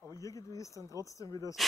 Aber irgendwie ist dann trotzdem wieder so.